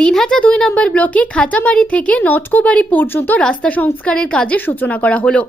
দিনহাটা দুই নম্বর ব্লকে খাটামারি থেকে নটকোবাড়ি পর্যন্ত রাস্তা সংস্কারের কাজের সূচনা করা হলো।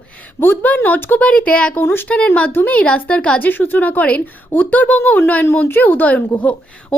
বুধবার নটকোবাড়িতে এক অনুষ্ঠানের মাধ্যমে এই রাস্তার কাজের সূচনা করেন উত্তরবঙ্গ উন্নয়ন মন্ত্রী উদয়ন গুহ।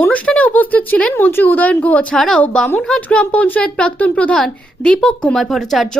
অনুষ্ঠানে উপস্থিত ছিলেন মন্ত্রী উদয়ন গুহ ছাড়াও বামনহাট গ্রাম পঞ্চায়েত প্রাক্তন প্রধান দীপক কুমার ভট্টাচার্য,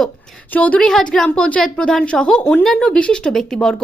চৌধুরীহাট গ্রাম পঞ্চায়েত প্রধান সহ অন্যান্য বিশিষ্ট ব্যক্তিবর্গ।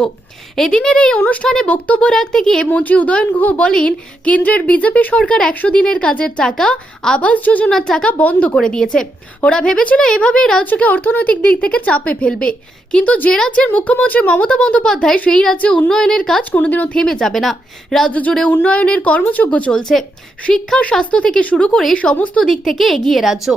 এদিনের এই অনুষ্ঠানে বক্তব্য রাখতে গিয়ে মন্ত্রী উদয়ন গুহ বলেন, কেন্দ্রের বিজেপি সরকার একশো দিনের কাজের টাকা আবাস যোজনার টাকা বন্ধ করে দিয়েছে। ওরা ভেবেছিল এভাবেই রাজ্যকে অর্থনৈতিক দিক থেকে চাপে ফেলবে। কিন্তু যে রাজ্যের মুখ্যমন্ত্রী মমতা বন্দ্যোপাধ্যায়, সেই রাজ্যে উন্নয়নের কাজ কোনোদিনও থেমে যাবে না। রাজ্য জুড়ে উন্নয়নের কর্মযজ্ঞ চলছে। শিক্ষা, স্বাস্থ্য থেকে শুরু করে সমস্ত দিক থেকে এগিয়ে রাজ্য।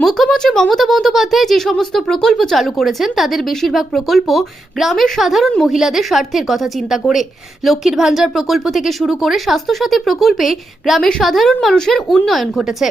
মুখ্যমন্ত্রী মমতা বন্দ্যোপাধ্যায় যে সমস্ত প্রকল্প চালু করেছেন, তাদের বেশিরভাগ প্রকল্প গ্রামের সাধারণ মহিলাদের স্বার্থের কথা চিন্তা করে। লক্ষ্মীর ভাণ্ডার প্রকল্প থেকে শুরু করে স্বাস্থ্যসাথী প্রকল্পে গ্রামের সাধারণ মানুষের উন্নয়ন ঘটেছে।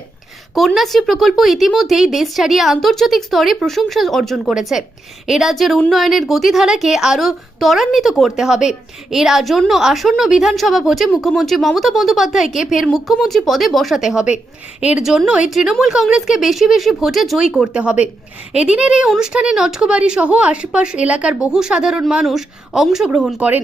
কন্যাশ্রী প্রকল্প ইতিমধ্যেই দেশ ছাড়িয়ে আন্তর্জাতিক স্তরে প্রশংসা অর্জন করেছে। এ রাজ্যের উন্নয়নের গতিধারাকে আরও ত্বরান্বিত করতে হবে। এর জন্য আসন্ন বিধানসভা ভোটে মুখ্যমন্ত্রী মমতা বন্দ্যোপাধ্যায়কে ফের মুখ্যমন্ত্রী পদে বসাতে হবে। এর জন্যই তৃণমূল কংগ্রেসকে বেশি বেশি ভোটে জয়ী করতে হবে। এদিনের এই অনুষ্ঠানে নটকোবাড়ি সহ আশপাশ এলাকার বহু সাধারণ মানুষ অংশগ্রহণ করেন।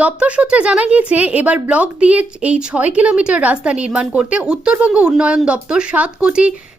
দপ্তর সূত্রে জানা গিয়েছে, এবার ব্লক দিয়ে এই ছয় কিলোমিটার রাস্তা নির্মাণ করতে উত্তরবঙ্গ উন্নয়ন দপ্তর সাত কোটি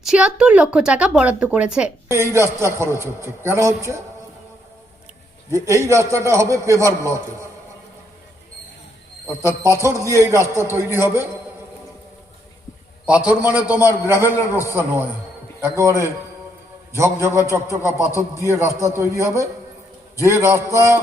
ছিয়াত্তর লক্ষ টাকা বরাদ্দ করেছে। এই রাস্তা খরচ হচ্ছে। কেন হচ্ছে? যে এই রাস্তাটা হবে পেভার ব্লকে। অর্থাৎ পাথর দিয়ে এই রাস্তা তৈরি হবে। পাথর মানে তোমার গ্রাভেলের রাস্তা নয়। একেবারে ঝকঝকা চকচকা পাথর দিয়ে রাস্তা তৈরি হবে। যে রাস্তা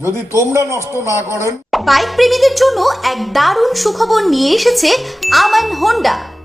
যদি তোমরা নষ্ট না করেন বাইক প্রেমীদের জন্য এক দারুণ সুখবর নিয়ে এসেছে আমান হোন্ডা।